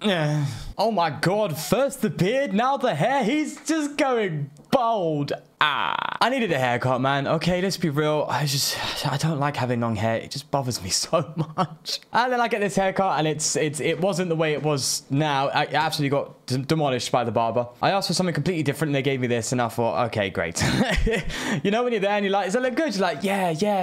Oh my god, first the beard, now the hair. He's just going bald. Ah. I needed a haircut, man. Okay, let's be real. I just, I don't like having long hair. It just bothers me so much. And then I get this haircut and it's, it's, it wasn't the way it was now. I absolutely got demolished by the barber. I asked for something completely different and they gave me this and I thought, okay, great. you know when you're there and you're like, does it look good? You're like, yeah, yeah,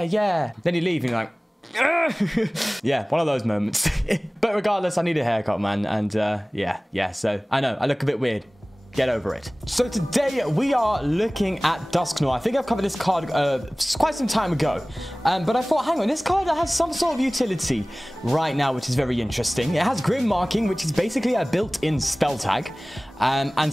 yeah. Then you leave and you're like, yeah, one of those moments. but regardless, I need a haircut, man. And uh, yeah, yeah. So I know I look a bit weird. Get over it. So today we are looking at Dusknoir. I think I've covered this card uh, quite some time ago. Um, but I thought, hang on, this card has some sort of utility right now, which is very interesting. It has Grim Marking, which is basically a built-in spell tag. Um, and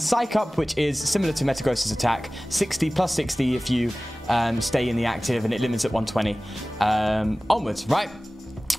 Psych Up, which is similar to Metagross's attack. 60 plus 60 if you um, stay in the active, and it limits at 120 um, onwards, right?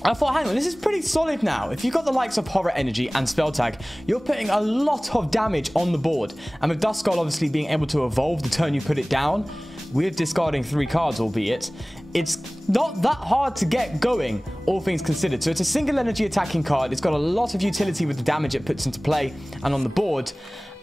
I thought, hang on, this is pretty solid now. If you've got the likes of Horror Energy and Spell Tag, you're putting a lot of damage on the board. And with Duskull obviously being able to evolve the turn you put it down, with discarding three cards, albeit, it's not that hard to get going, all things considered. So it's a single energy attacking card. It's got a lot of utility with the damage it puts into play and on the board.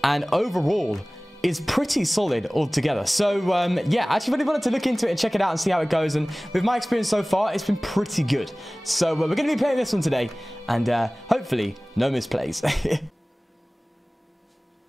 And overall, is pretty solid altogether. So um, yeah, I actually really wanted to look into it and check it out and see how it goes. And with my experience so far, it's been pretty good. So uh, we're going to be playing this one today and uh, hopefully no misplays.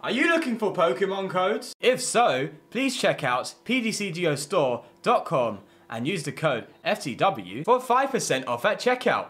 Are you looking for Pokemon codes? If so, please check out ptcgostore.com and use the code FTW for 5% off at checkout.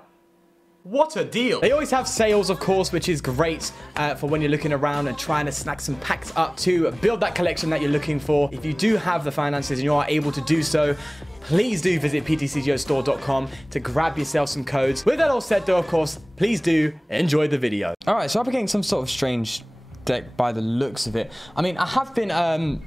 What a deal. They always have sales, of course, which is great uh, for when you're looking around and trying to snack some packs up to build that collection that you're looking for. If you do have the finances and you are able to do so, please do visit ptcgostore.com to grab yourself some codes. With that all said, though, of course, please do enjoy the video. All right, so I'm getting some sort of strange deck by the looks of it. I mean, I have been um,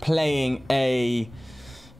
playing a...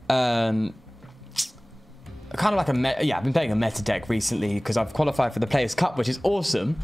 Um, kind of like a yeah, I've been playing a meta deck recently because I've qualified for the Players Cup, which is awesome.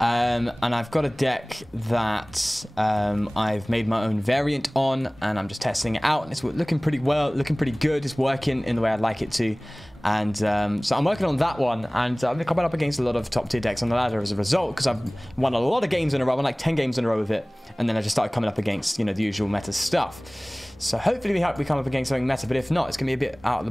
Um, and I've got a deck that um, I've made my own variant on, and I'm just testing it out, and it's looking pretty well, looking pretty good. It's working in the way I'd like it to, and um, so I'm working on that one, and I've been coming up against a lot of top tier decks on the ladder as a result, because I've won a lot of games in a row, won like 10 games in a row with it, and then I just started coming up against, you know, the usual meta stuff. So hopefully we, we come up against something meta, but if not, it's going to be a bit out of the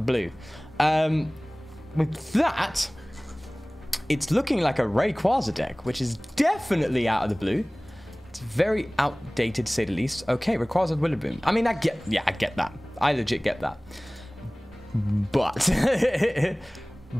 blue. Um, with that, it's looking like a Rayquaza deck, which is definitely out of the blue. It's very outdated, to say the least. Okay, Rayquaza Rillaboom. I mean, I get, yeah, I get that. I legit get that. But,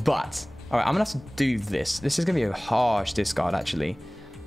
but, all right, I'm gonna have to do this. This is gonna be a harsh discard, actually.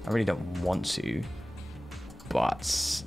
I really don't want to, but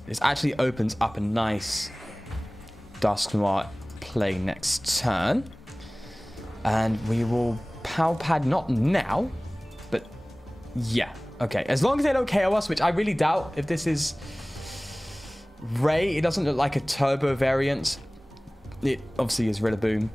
this actually opens up a nice Dusk Dusknoir play next turn. And we will Pal Pad, not now, but yeah. Okay, as long as they don't KO us, which I really doubt if this is Ray, it doesn't look like a turbo variant. It obviously is Rillaboom.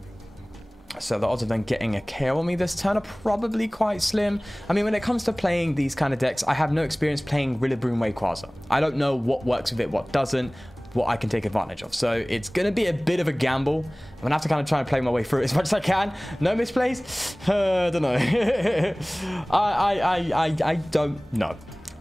So the odds of them getting a KO on me this turn are probably quite slim. I mean, when it comes to playing these kind of decks, I have no experience playing Rillaboom Rayquaza. I don't know what works with it, what doesn't what I can take advantage of. So it's going to be a bit of a gamble. I'm going to have to kind of try and play my way through it as much as I can. No misplays? Uh, I don't know. I, I, I, I, I don't know.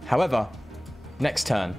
However, next turn.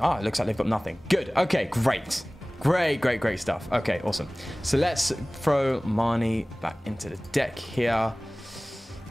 Ah, it looks like they've got nothing. Good. Okay, great. Great, great, great stuff. Okay, awesome. So let's throw Marnie back into the deck here.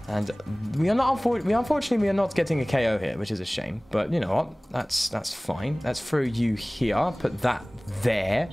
And we are not, we unfortunately, we are not getting a KO here, which is a shame. But you know what? That's that's fine. Let's throw you here. Put that there.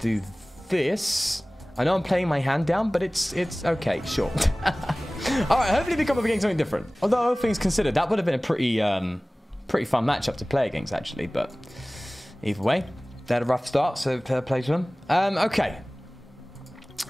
Do this. I know I'm playing my hand down, but it's it's okay. Sure. All right. Hopefully, we come up against something different. Although all things considered, that would have been a pretty um pretty fun matchup to play against actually. But either way, they had a rough start, so fair play to them. Um. Okay.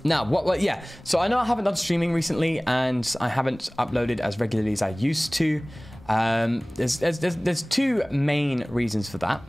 Now, what, what, yeah, so I know I haven't done streaming recently and I haven't uploaded as regularly as I used to. Um, there's, there's, there's, there's two main reasons for that,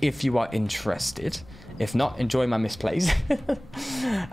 if you are interested. If not, enjoy my misplays.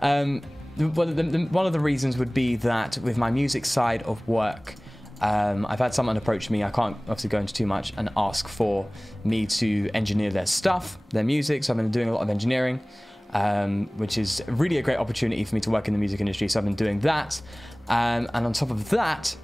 um, one, of the, one of the reasons would be that with my music side of work, um, I've had someone approach me, I can't obviously go into too much, and ask for me to engineer their stuff, their music, so I've been doing a lot of engineering um, which is really a great opportunity for me to work in the music industry. So I've been doing that. Um, and on top of that,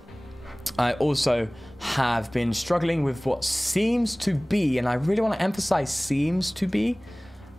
I also have been struggling with what seems to be, and I really want to emphasize seems to be,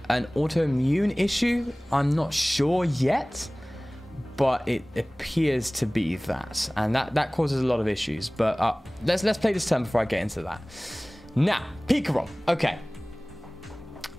an autoimmune issue. I'm not sure yet, but it appears to be that, and that that causes a lot of issues. But uh, let's let's play this turn before I get into that. Now, Pikarom. Okay.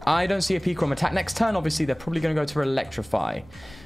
I don't see a Pikarom attack next turn. Obviously, they're probably going to go to Electrify,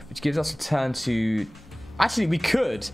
which gives us a turn to... Actually, we could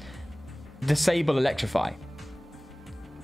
disable Electrify.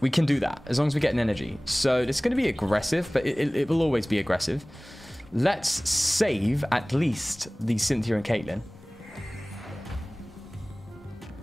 We can do that, as long as we get an energy. So it's going to be aggressive, but it, it, it will always be aggressive. Let's save at least the Cynthia and Caitlin.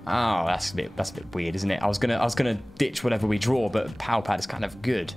Oh, that's a bit that's a bit weird, isn't it? I was gonna I was gonna ditch whatever we draw, but Pal Pad is kind of good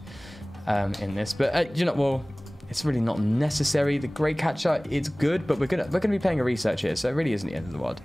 um, in this. But uh, you know, well, it's really not necessary. The Great Catcher is good, but we're gonna we're gonna be playing a research here, so it really isn't the end of the world.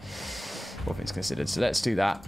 All things considered. So let's do that,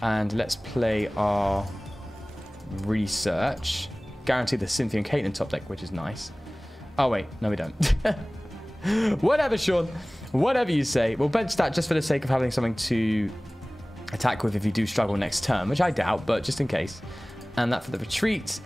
and let's play our research. Guarantee the Cynthia and Caitlin top deck, which is nice. Oh wait, no we don't. Whatever, Sean. Whatever you say. We'll bench that just for the sake of having something to attack with if you do struggle next turn, which I doubt, but just in case. And that for the retreat.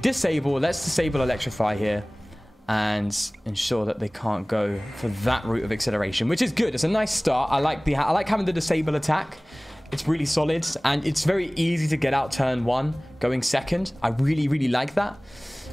Disable. Let's disable Electrify here and ensure that they can't go for that route of acceleration, which is good. It's a nice start. I like the I like having the disable attack. It's really solid, and it's very easy to get out turn one going second. I really, really like that.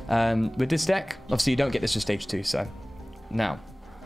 Um, with this deck, obviously you don't get this with stage two, so now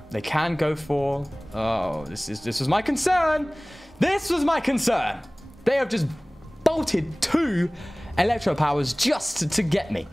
they can go for. Oh, this is this was my concern. This was my concern. They have just bolted two electro powers just to, to get me.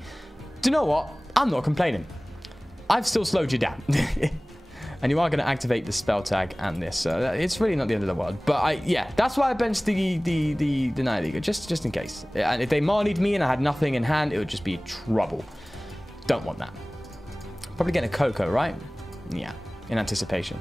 Do you know what? I'm not complaining. I've still slowed you down. and you are going to activate the spell tag and this. So it's really not the end of the world. But I, yeah, that's why I benched the the the, the Nihilego, just just in case. And if they marnied me and I had nothing in hand, it would just be trouble. Don't want that. Probably getting a Koko, right? Yeah, in anticipation.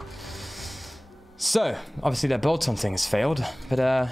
So, obviously their Bolton thing has failed, but uh,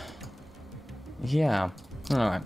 yeah, all right.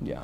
Yeah.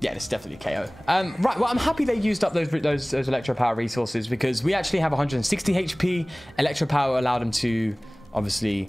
Yeah, it's definitely KO. Um, right, well, I'm happy they used up those, those, those Electro Power resources because we actually have 160 HP. Electro Power allowed them to, obviously,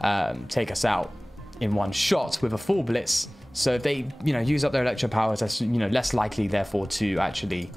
um, take us out in one shot with a full Blitz. So if they, you know, use up their Electro Powers, that's, you know, less likely, therefore, to actually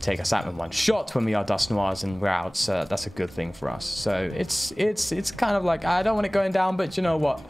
take us out in one shot when we are Dusknoirs and we're out. So that's a good thing for us. So it's, it's, it's kind of like, I don't want it going down, but you know what?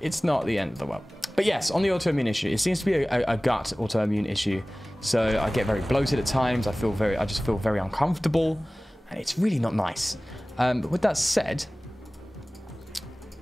It's not the end of the world. But yes, on the autoimmune issue, it seems to be a, a, a, gut autoimmune issue. So I get very bloated at times. I feel very, I just feel very uncomfortable, and it's really not nice. Um, but with that said,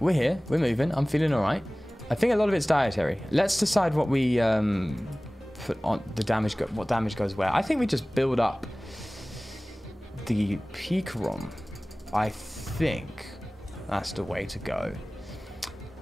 we're here, we're moving. I'm feeling all right. I think a lot of it's dietary. Let's decide what we um, put on the damage, what damage goes where. I think we just build up the Pikarom. I think that's the way to go.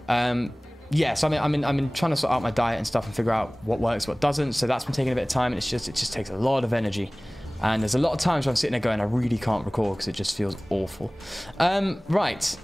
Um, yeah, so I mean, I mean, I'm trying to sort out my diet and stuff and figure out what works, what doesn't. So that's been taking a bit of time, and it's just it just takes a lot of energy. And there's a lot of times where I'm sitting there going, I really can't record because it just feels awful. Um, right,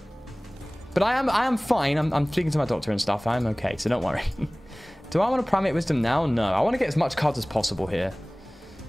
but I am I am fine. I'm, I'm speaking to my doctor and stuff. I'm okay, so don't worry. Do I want to Primate Wisdom now? No, I want to get as much cards as possible here.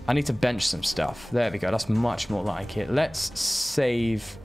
I need to bench some stuff. There we go. That's much more like it. Let's save.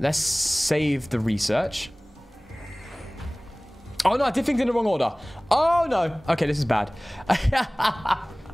Let's save the research. Oh, no, I did things in the wrong order. Oh, no. Okay, this is bad.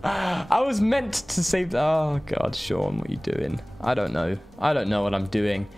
I was meant to save... Oh, God, Sean, what are you doing? I don't know. I don't know what I'm doing.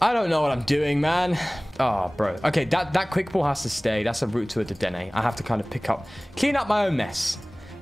I don't know what I'm doing, man. Oh, bro. Okay, that, that quick ball has to stay. That's a route to a Dedenne. I have to kind of pick up... Clean up my own mess.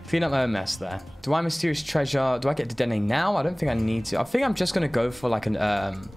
Clean up my own mess there. Do I Mysterious Treasure? Do I get Dedenne now? I don't think I need to. I think I'm just going to go for like an... Um,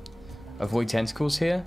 a Void Tentacles here.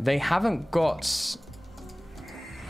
They haven't got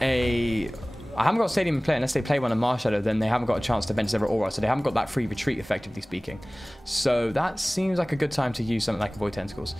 a... I haven't got Stadium in play unless they play one of Marshadow, then they haven't got a chance to bench Zeraora, so they haven't got that free retreat, effectively speaking. So that seems like a good time to use something like a Void Tentacles.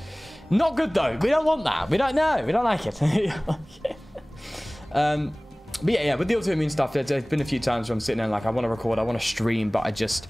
Not good, though. We don't want that. We don't know. We don't like it. um, but yeah, yeah, with the autoimmune stuff, there's, there's been a few times where I'm sitting there like, I want to record, I want to stream, but I just...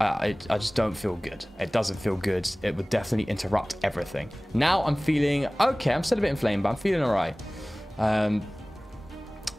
Uh, I, I, just don't feel good. It doesn't feel good. It would definitely interrupt everything. Now I'm feeling okay. I'm still a bit inflamed, but I'm feeling all right. Um,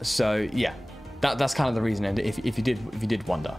so yeah, that that's kind of the reason. And if if you did if you did wonder,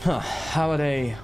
huh, how are they?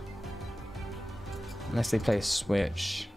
Unless they play a switch,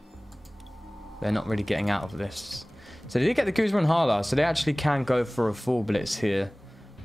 they're not really getting out of this. So they did get the Guzma and Hala, so they actually can go for a full blitz here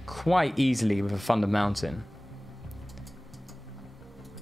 quite easily with a Thunder Mountain.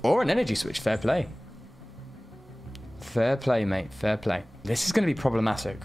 Or an energy switch, fair play. Fair play, mate, fair play. This is going to be problematic.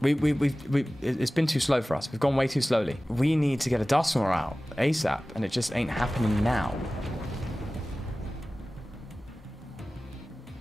We, we, we, we, it's been too slow for us. We've gone way too slowly. We need to get a Dusknoir out ASAP, and it just ain't happening now.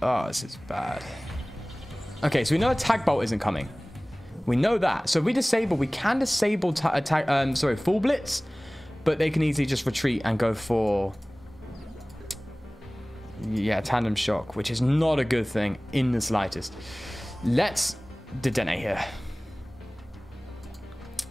Oh, this is bad. Okay, so we know a tag bolt isn't coming. We know that. So if we disable, we can disable attack. Um, sorry, full blitz, but they can easily just retreat and go for yeah tandem shock, which is not a good thing in the slightest. Let's detonate here,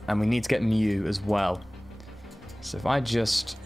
and we need to get Mew as well. So if I just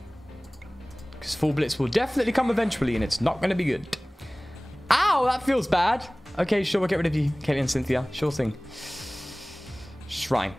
because full blitz will definitely come eventually, and it's not going to be good. Ow, that feels bad. Okay, sure, we'll get rid of you, Caitlin and Cynthia. Sure thing. Shrine.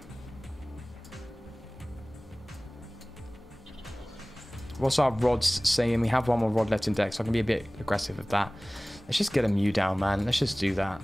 What's our rods saying? We have one more rod left in deck, so I can be a bit aggressive with that. Let's just get a Mew down, man. Let's just do that.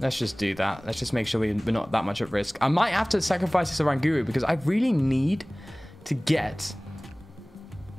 Let's just do that. Let's just make sure we're not that much at risk. I might have to sacrifice this Oranguru because I really need to get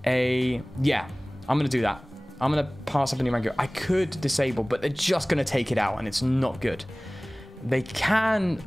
a... Yeah, I'm going to do that. I'm going to pass up a new Oranguru. I could disable, but they're just going to take it out, and it's not good. They can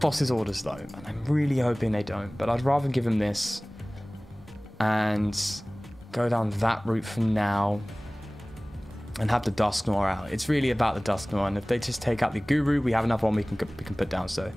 Boss's orders, though, and I'm really hoping they don't. But I'd rather give them this and go down that route for now and have the Dusknoir out. It's really about the Dusknoir, and if they just take out the Guru, we have another one we can we can put down. So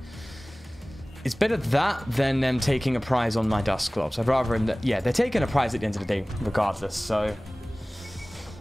it's better that than them taking a prize on my Dusclops. I'd rather, yeah, they're taking a prize at the end of the day, regardless. So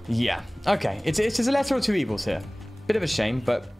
yeah, okay, it's it's just a lesser of two evils here. Bit of a shame, but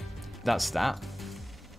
that's that.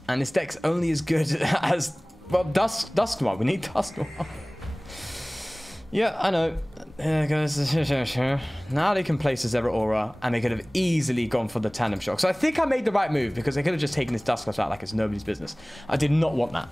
And this deck's only as good as, well, Dusk, Dusknoir. We need Dusknoir. yeah, I know. There goes Now they can place a Aura, and they could have easily gone for the Tandem Shock. So I think I made the right move, because they could have just taken this Dusclops out like it's nobody's business. I did not want that.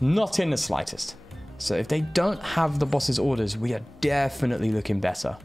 Not in the slightest. So if they don't have the boss's orders, we are definitely looking better.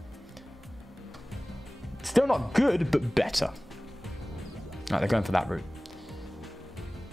Still not good, but better. Alright, they're going for that route.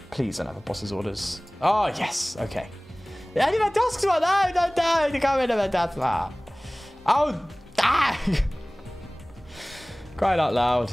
Please don't have a boss's orders. Oh, yes. Okay. Ja, nie ma Dusknoir! No, no, no! Can't of a Dusknoir! Oh, ah! Cried out loud.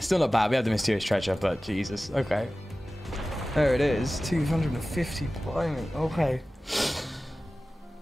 Still not bad. We have the mysterious treasure, but Jesus. Okay. There it is. 250 blimey. Okay.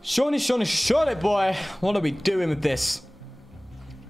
Shawnee, Shawnee, Shawnee, boy. What are we doing with this?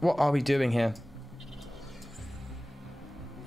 What are we doing here?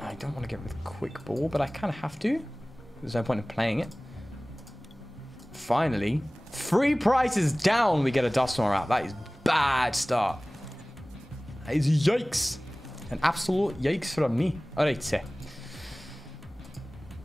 I don't want to get rid with quick ball, but I kind of have to. There's no point in playing it. Finally, three prices down, we get a Dusknoir out. That is bad start. That is yikes. An absolute yikes from me. Alright, so.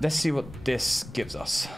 Let's see what this gives us.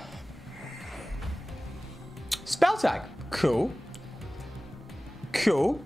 Spell tag. Cool. Cool.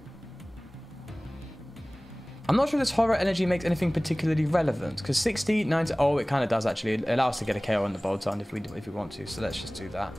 I'm not sure this horror energy makes anything particularly relevant because 60, 90, oh, it kind of does actually. It allows us to get a KO on the Boltund if we if we want to. So let's just do that.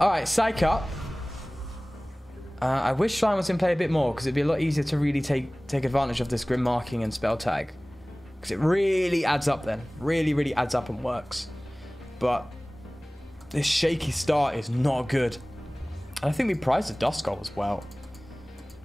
All right, Psych up. Uh, I wish Shrine was in play a bit more because it'd be a lot easier to really take take advantage of this Grim Marking and Spell Tag. Because it really adds up then. Really, really adds up and works. But this shaky start is not good. And I think we prized a Duskull as well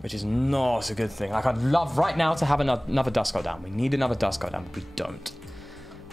which is not a good thing. Like, I'd love right now to have another, another Duskull down. We need another Duskull down, but we don't.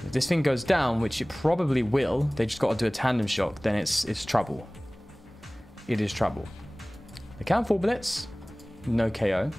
If this thing goes down, which it probably will, they just got to do a tandem shock, then it's it's trouble. It is trouble. They can full blitz, no KO.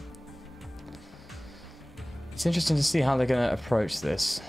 It's interesting to see how they're going to approach this.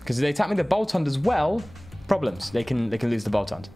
Because if they attack me the Boltund as well, problems. They can they can lose the Boltund.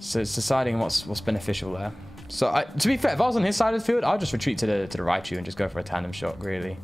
So it's deciding what's what's beneficial there. So I, to be fair, if I was on his side of the field, I'd just retreat to the to the Raichu and just go for a tandem shot, really.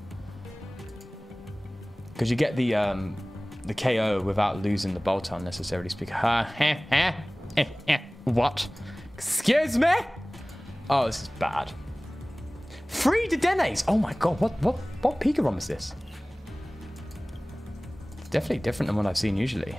Because you get the um, the KO without losing the Boltund necessarily speaking. what? Excuse me? Oh, this is bad. Three Dedennes! Oh my god, what what what Pika is this? Definitely different than what I've seen usually.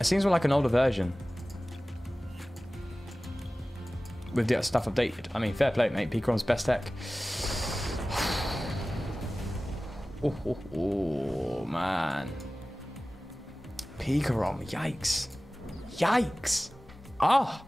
It seems more like an older version with the stuff updated. I mean, fair play, mate. Pikarom's best tech. Oh, oh, oh man. Pikarom, yikes. Yikes. Ah.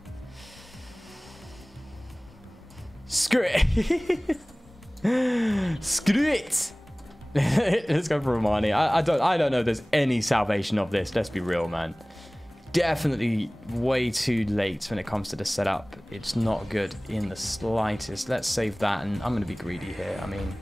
Screw it. Screw it. Let's go for Romani. I, I don't I don't know if there's any salvation of this. Let's be real, man. Definitely way too late when it comes to the setup. It's not good in the slightest. Let's save that, and I'm going to be greedy here. I mean,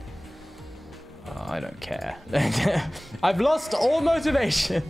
uh, I don't care. I've lost all motivation.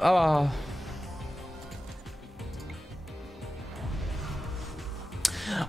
Oh.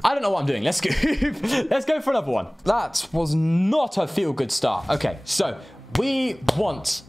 I don't know what I'm doing. Let's go. Let's go for another one. That was not a feel-good start. Okay, so we want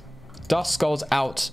Duskulls out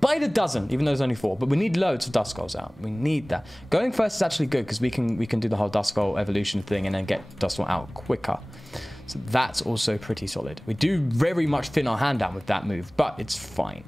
by the dozen, even though there's only four. But we need loads of Duskulls out. We need that. Going first is actually good because we can we can do the whole Duskull evolution thing and then get dust Duskull out quicker. So that's also pretty solid. We do very much thin our hand down with that move, but it's fine.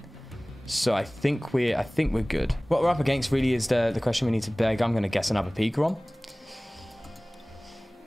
So I think we're I think we're good. What we're up against really is the, the question we need to beg. I'm going to guess another Pikarom.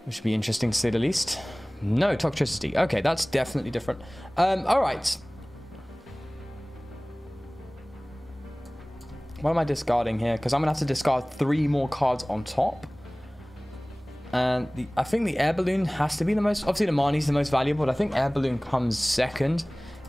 Which should be interesting to say the least. No, Toxtricity. Okay, that's definitely different. Um, all right. What am I discarding here? Because I'm going to have to discard three more cards on top. And the, I think the air balloon has to be the most... Obviously, the Marnie's the most valuable. But I think air balloon comes second.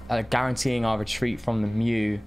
Uh, guaranteeing our retreat from the Mew.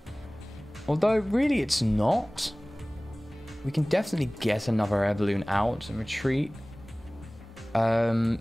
Although, really, it's not. We can definitely get another air balloon out and retreat. Um,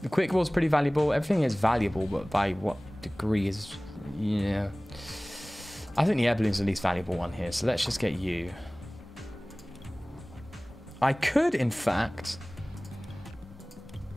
the quick ball is pretty valuable. Everything is valuable, but by what degree is... Yeah... I think the air balloon's the least valuable one here, so let's just get you. I could, in fact,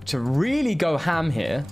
to really go ham here,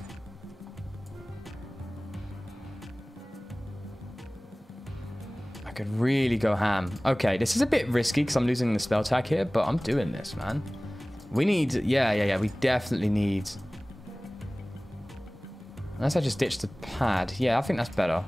could really go ham. Okay, this is a bit risky because I'm losing the spell tag here, but I'm doing this, man. We need, yeah, yeah, yeah, we definitely need... Unless I just ditch the pad. Yeah, I think that's better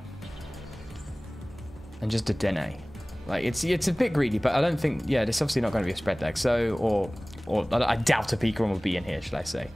and just a Dene. Like it's it's a bit greedy, but I don't think yeah, this obviously not going to be a spread deck. So or or I doubt a Pikarom will be in here, should I say?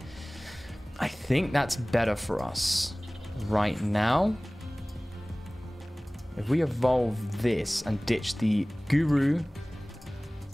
I think that's better for us right now. If we evolve this and ditch the Guru,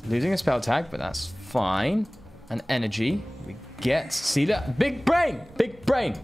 losing a spell tag, but that's fine. And energy, we get see that big brain, big brain.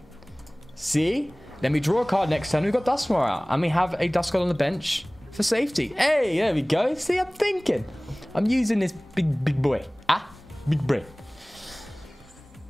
See? Then we draw a card next turn. We've got Dusknoir out, and we have a Duskull on the bench for safety. Hey, there we go. See, I'm thinking. I'm using this big, big boy. Ah, big brain.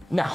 Now,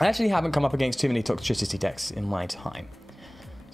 I actually haven't come up against too many Toxtricity decks in my time.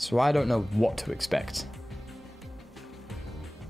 So I don't know what to expect.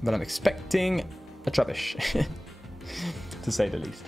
But I'm expecting a Trubbish, to say the least.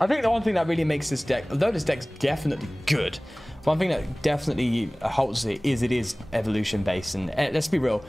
I think the one thing that really makes this deck, although this deck's definitely good, one thing that definitely halts it is it is evolution based. And uh, let's be real,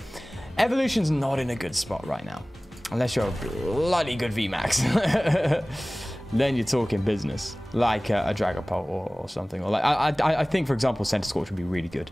Evolution's not in a good spot right now. Unless you're a bloody good VMAX. then you're talking business. Like a, a Dragapult or, or, something. Or like I, I, I think, for example, Centiskorch would be really good.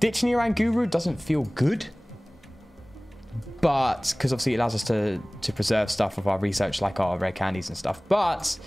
Ditching around Guru doesn't feel good. But, because obviously it allows us to, to preserve stuff of our research, like our rare candies and stuff. But,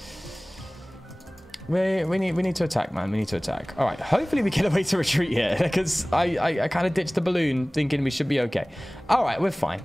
we, we need we need to attack, man. We need to attack. All right. Hopefully we get a way to retreat here because I, I, I kind of ditched the balloon thinking we should be okay. All right. We're fine.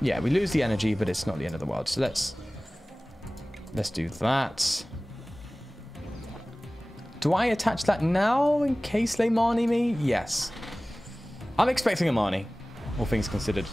Yeah, we lose the energy, but it's not the end of the world. So let's let's do that. Do I attach that now in case they Marnie me? Yes. I'm expecting a Marnie, all things considered.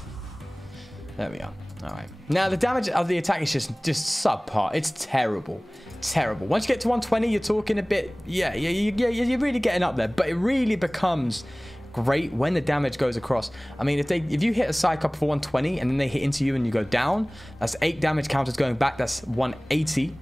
There we are. All right. Now, the damage of the attack is just, just subpar. It's terrible terrible. Once you get to 120, you're talking a bit, yeah, yeah, yeah, you're really getting up there. But it really becomes great when the damage goes across. I mean, if they if you hit a Psych Up for 120 and then they hit into you and you go down, that's eight damage counters going back. That's 180.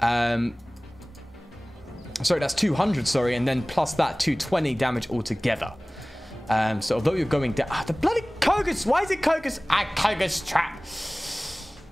Um, sorry, that's 200. Sorry, and then plus that 220 damage altogether. Um, so although you're going down, ah, the bloody Koga's. Why is it Koga's? Ah, Koga's trap.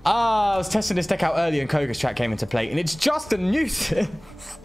Ah, I was testing this deck out earlier and Koga's trap came into play, and it's just a nuisance.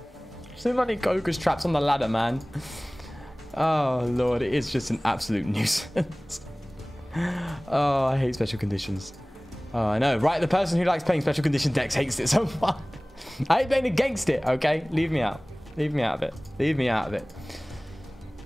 so many Koga's traps on the ladder, man. Oh, Lord, it is just an absolute nuisance. oh, I hate special conditions. Oh, I know, right? The person who likes playing special condition decks hates it so much. I ain't playing against it, okay? Leave me out. Leave me out of it. Leave me out of it.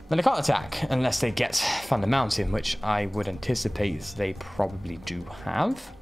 Then they can't attack unless they get Thunder Mountain, which I would anticipate they probably do have.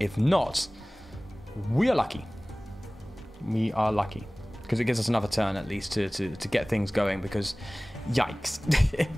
If not, we are lucky. We are lucky. Because it gives us another turn at least to, to, to get things going because yikes.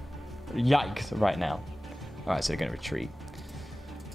yikes right now. Alright, so they're going to retreat.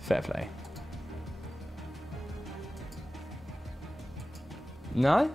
Fair play. No?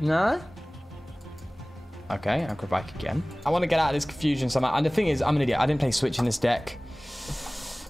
No? Okay, acrobatic again. I want to get out of this confusion somehow. And the thing is, I'm an idiot. I didn't play Switch in this deck.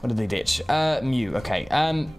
What did they ditch? Uh, Mew. Okay. Um.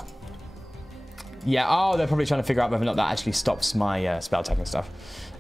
Yeah. Oh, they're probably trying to figure out whether or not that actually stops my uh, spell attack and stuff.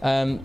Um.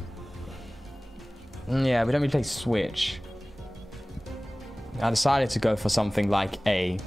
Yeah, we don't really play Switch. I decided to go for something like a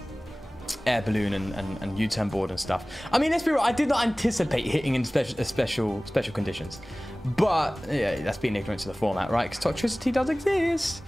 air balloon and, and, and U-turn board and stuff. I mean, let's be real, I did not anticipate hitting in special uh, special special conditions. But yeah, that's being ignorant to the format, right? Because Toxtricity does exist.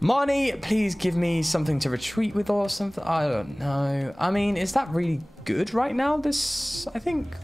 Marnie, please give me something to retreat with or something. I don't know. I mean, is that really good right now? This, I think...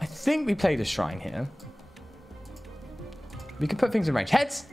I think we played a shrine here. We can put things in range. Heads!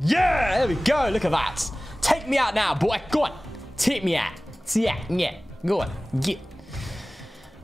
Yeah! There we go. Look at that. Take me out now, boy. Go on. Take me out. Yeah, yeah. Go on. Get.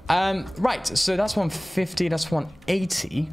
Um, right, so that's 150, that's 180.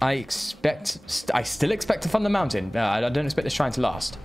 I expect, st I still expect to fund the mountain. Uh, I don't expect this shrine to last.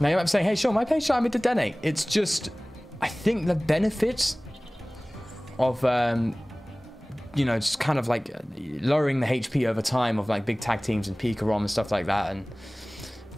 Now you might be saying, hey, Sean, my play shrine with the Dene. It's just, I think the benefits of, um, you know, just kind of like lowering the HP over time of like big tag teams and Pika Rom and stuff like that. And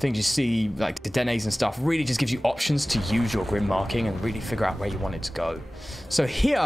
things you see, like the Denes and stuff, really just gives you options to use your grim marking and really figure out where you want it to go. So here,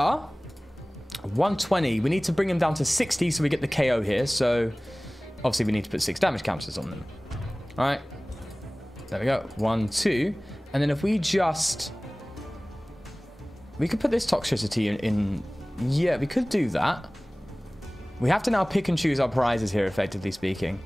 120, we need to bring them down to 60 so we get the KO here. So obviously we need to put six damage counters on them. All right, there we go, one, two. And then if we just, we could put this Toxtricity in, in yeah, we could do that. We have to now pick and choose our prizes here, effectively speaking.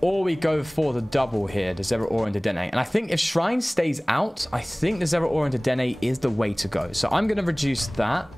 Or we go for the double here, the Zeraora and the Dene. And I think if Shrine stays out, I think the Zeraora and the Dene is the way to go. So I'm going to reduce that.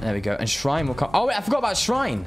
There we go. And Shrine will come. Oh, wait, I forgot about Shrine.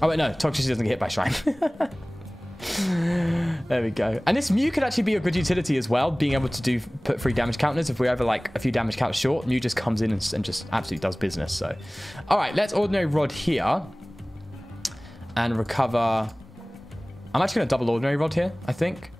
Oh, wait, no. Toxtricity doesn't get hit by Shrine. there we go. And this Mew could actually be a good utility as well, being able to do put free damage counters. If we're ever like a few damage counters short, Mew just comes in and, and just absolutely does business. So, all right, let's Ordinary Rod here and recover I'm actually going to double Ordinary Rod here, I think.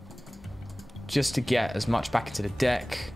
Just to get as much back into the deck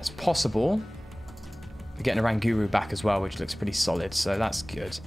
as possible. We're getting a Ranguru back as well, which looks pretty solid, so that's good.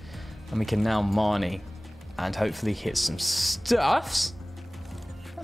And we can now Marnie and hopefully hit some stuffs.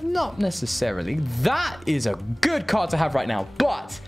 Not necessarily. That is a good card to have right now, but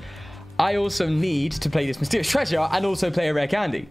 I also need to play this Mysterious Treasure and also play a Rare Candy.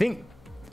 Think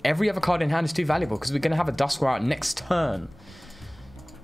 every other card in hand is too valuable because we're going to have a Duskar out next turn.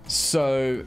So,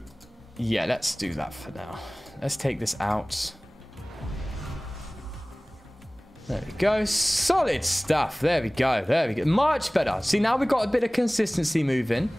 yeah, let's do that for now. Let's take this out. There we go. Solid stuff. There we go. There we go. Much better. See, now we've got a bit of consistency moving.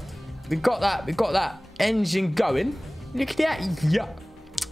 We've got that. We've got that engine going. Look at that. Yeah.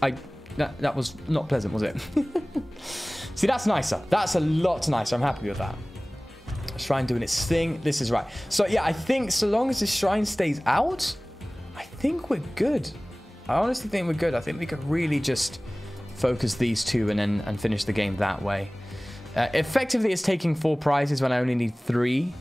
I. That, that was not pleasant, was it? See, that's nicer. That's a lot nicer. I'm happy with that. Shrine doing its thing. This is right. So yeah, I think so long as the Shrine stays out, I think we're good. I honestly think we're good. I think we could really just focus these two and then and finish the game that way. Uh, effectively, it's taking four prizes when I only need three.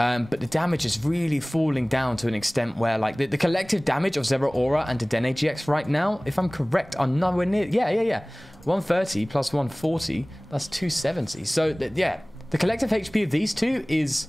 Um, but the damage is really falling down to an extent where, like, the, the collective damage of Zeraora and Dedenne GX right now, if I'm correct, are nowhere near... Yeah, yeah, yeah. 130 plus 140, that's 270. So, yeah, the collective HP of these two is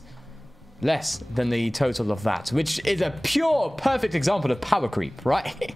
less than the total of that, which is a pure, perfect example of power creep, right?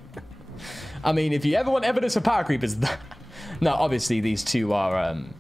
I mean, if you ever want evidence of power creep, is that. now, obviously, these two are... Um,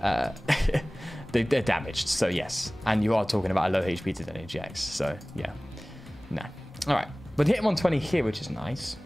uh, they, are damaged, so yes. And you are talking about a low HP to the GX, so yeah. Nah. All right. But hitting 120 here, which is nice.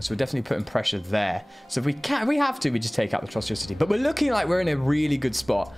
So we're definitely putting pressure there. So if we can, we have to, we just take out the Toxtricity. But we're looking like we're in a really good spot.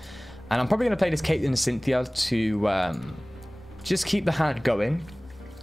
And I'm probably going to play this Caitlin and Cynthia to um, just keep the hand going.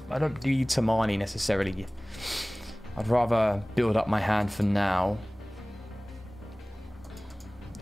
I don't need Tamani necessarily. I'd rather build up my hand for now.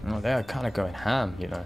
Oh, they're kind of going ham, you know.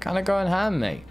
Kind of going ham, mate.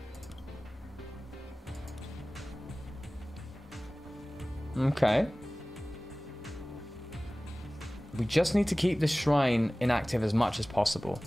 Okay. We just need to keep the shrine inactive as much as possible.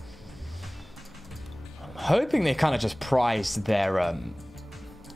I'm hoping they kind of just prize their um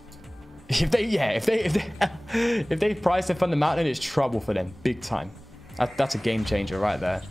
if they yeah, if they if they if they prize their Mountain, it's trouble for them. Big time. That, that's a game changer right there.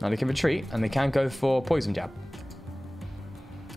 Now they can retreat and they can go for poison jab.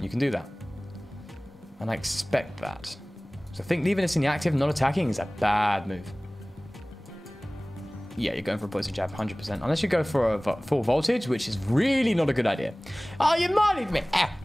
You can do that. And I expect that. So I think leaving this in the active, not attacking, is a bad move. Yeah, you're going for a poison jab, 100%. Unless you go for a full voltage, which is really not a good idea. Oh, you modded me. Ah.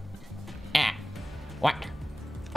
Ah. What?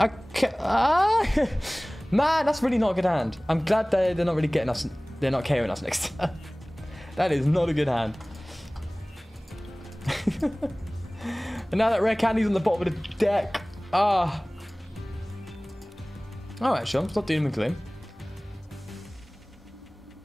Okay. Ah. Man, that's really not a good hand. I'm glad they're, they're not really getting us. They're not KOing us next that is not a good hand. and now that rare candy's on the bottom of the deck. Ah. Alright, Sean. Stop doom and gloom.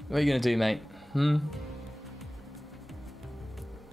What are you going to do, mate? Hmm?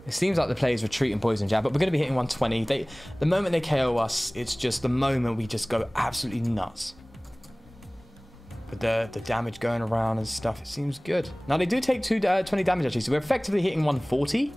It seems like the players retreat and poison jab, but we're going to be hitting 120. They, the moment they KO us, it's just the moment we just go absolutely nuts. But the, the damage going around and stuff, it seems good. Now, they do take two, uh, 20 damage, actually, so we're effectively hitting 140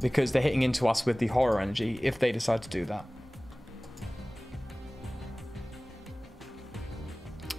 because they're hitting into us with the horror energy if they decide to do that.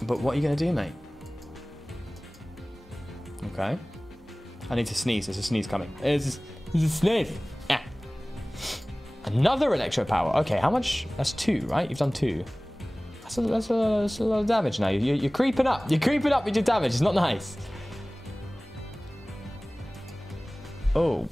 But what are you going to do, mate? Okay. I need to sneeze. There's a sneeze coming. There's, there's a sneeze. Ah. Another electro power. Okay, how much? That's two, right? You've done two. That's a, that's a, that's a lot of damage now. You're, you're creeping up. You're creeping up with your damage. It's not nice. Oh.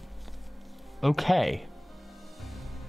Okay.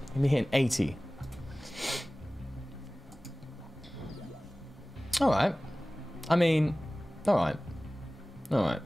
Let me hit an 80. All right. I mean, alright. all right.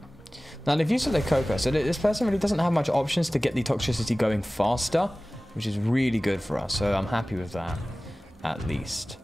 Now, they've used their Coco, so this person really doesn't have much options to get the Toxtricity going faster, which is really good for us. So I'm happy with that, at least.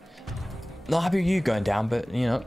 Not happy with you going down, but, you know,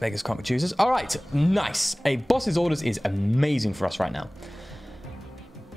beggars can't be choosers. All right, nice. A boss's orders is amazing for us right now.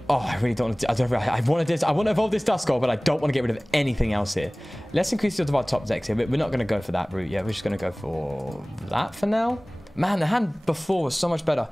Oh, I really don't want to. I don't. I want to. I want to evolve this Duskull, but I don't want to get rid of anything else here. Let's increase the odds of our top decks here. But we're not going to go for that route yet. We're just going to go for that for now. Man, the hand before was so much better.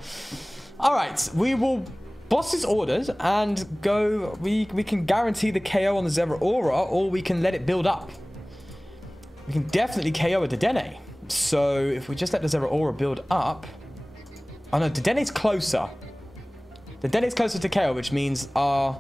All right, we will boss his orders and go. We we can guarantee the KO on the Zeraora, or we can let it build up. We can definitely KO a Dedenne. So if we just let the Zeraora build up. Oh no, Dedenne's closer. The Dedenne is closer to KO, which means our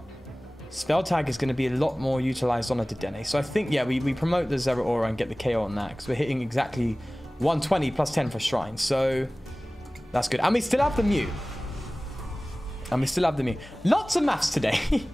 spell tag is going to be a lot more utilized on a Dedenne. So I think, yeah, we, we promote the Zeraora and get the KO on that because we're hitting exactly 120 plus 10 for Shrine. So that's good. And we still have the Mew. And we still have the Mew. Lots of maths today.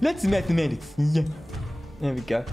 Lots of mathematics. Yeah. There we go.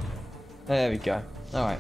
There we go. All right.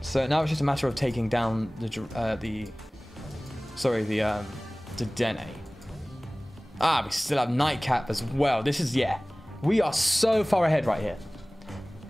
So now it's just a matter of taking down the, uh, the sorry, the, um, Dedenne. Ah, we still have Nightcap as well. This is, yeah. We are so far ahead right here.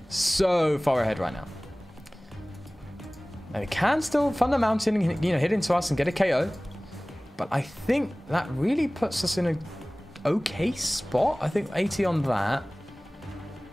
So far ahead right now. Now, we can still fund the mountain and, you know, hit into us and get a KO. But I think that really puts us in a okay spot. I think 80 on that.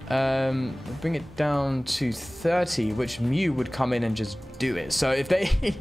Um, bring it down to 30, which Mew would come in and just do it. So if they...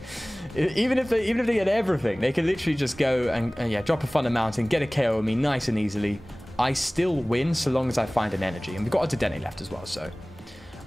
even if they even if they get everything, they can literally just go and, and yeah, drop a Thunder Mountain, get a KO on me nice and easily. I still win so long as I find an energy. And we've got a Dedenne left as well, so...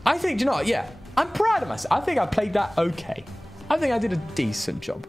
I think, you know what? Yeah, I'm proud of myself. I think I played that okay. I think I did a decent job.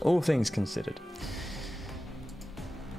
All things considered.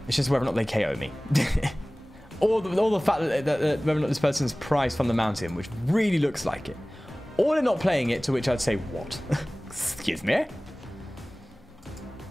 It's just whether or not they KO me. all, the, all the fact that, that, that whether or not this person's prized from the mountain, which really looks like it. Or they're not playing it, to which I'd say, what? Excuse me?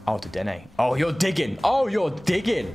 Oh, Dedenne. Oh, you're digging. Oh, you're digging.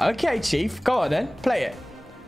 Okay, Chief. Go on then. Play it.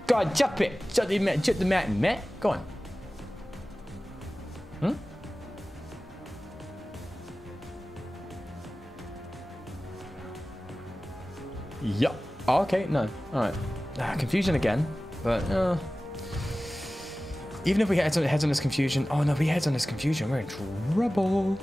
Go on, jump it. Jump the, mountain, mate. Go on. Yup. Oh, okay, no. Alright. Ah, confusion again. But, uh... Even if we heads on, heads on this confusion... Oh, no, we heads on this confusion. We're in trouble.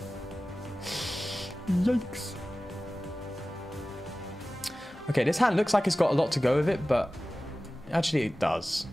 Yikes. Okay, this hand looks like it's got a lot to go with it, but actually it does.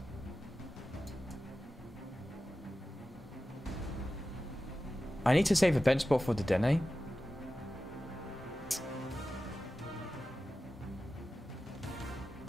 I need to save a bench spot for the Dene.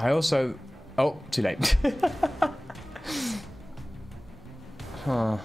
I also... Oh, too late. huh.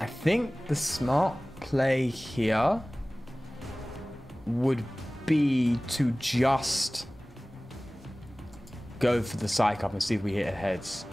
I think the smart play here would be to just go for the psych up and see if we hit heads.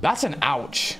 That's an ouch.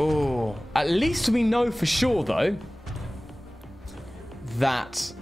Oh, at least we know for sure though that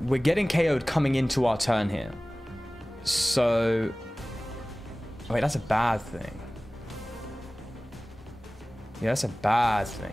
we're getting KO'd coming into our turn here. So, wait, that's a bad thing. Yeah, that's a bad thing.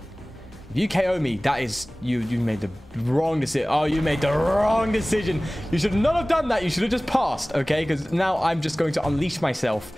If you KO me, that is you. You made the wrong decision. Oh, you made the wrong decision. You should not have done that. You should have just passed. Okay, because now I'm just going to unleash myself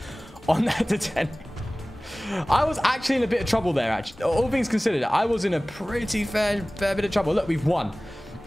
on that to. I was actually in a bit of trouble there. Actually, all things considered, I was in a pretty fair, fair bit of trouble. Look, we've won.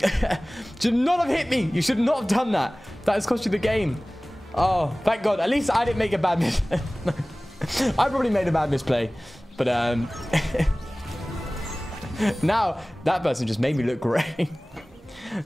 should not have hit me. You should not have done that. That has cost you the game. Oh, thank God. At least I didn't make a bad miss. I probably made a bad misplay. But um, now that person just made me look great.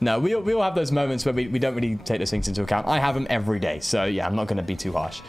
no, we, we all have those moments where we, we don't really take those things into account. I have them every day. So yeah, I'm not going to be too harsh.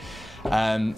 Um,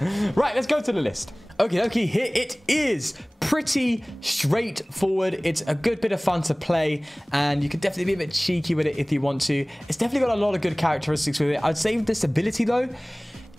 right, let's go to the list. Okay, okay, here it is. Pretty straightforward. It's a good bit of fun to play, and you can definitely be a bit cheeky with it if you want to. It's definitely got a lot of good characteristics with it. I'd say with this ability, though,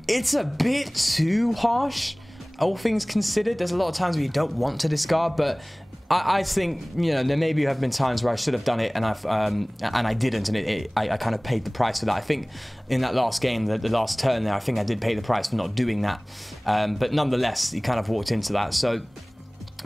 it's a bit too harsh all things considered, there's a lot of times where you don't want to discard, but I, I, think you know there maybe have been times where I should have done it and I've um, and I didn't, and it, it, I, I, kind of paid the price for that. I think in that last game, the, the, last turn there, I think I did pay the price for not doing that. Um, but nonetheless, you kind of walked into that. So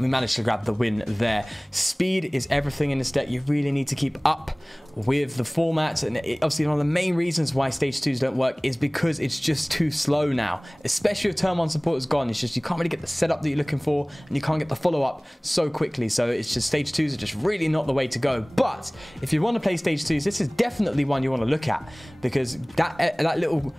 we managed to grab the win there. Speed is everything in this deck. You really need to keep up with the format. And it, obviously, one of the main reasons why stage 2s don't work is because it's just too slow now. Especially if turn 1 support is gone. It's just you can't really get the setup that you're looking for. And you can't get the follow-up so quickly. So it's just stage 2s are just really not the way to go. But if you want to play stage 2s, this is definitely one you want to look at. Because that, eh, that little,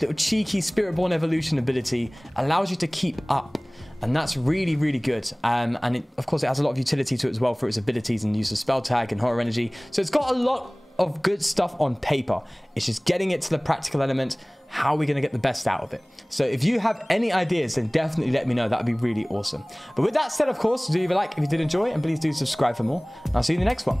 little cheeky Spiritborn Evolution ability allows you to keep up and that's really, really good. Um, and it, of course, it has a lot of utility to it as well for its abilities and use of spell tag and horror energy. So it's got a lot of good stuff on paper. It's just getting it to the practical element. How are we going to get the best out of it? So if you have any ideas, then definitely let me know. That would be really awesome. But with that said, of course, do leave a like if you did enjoy, and please do subscribe for more. And I'll see you in the next one.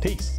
Peace.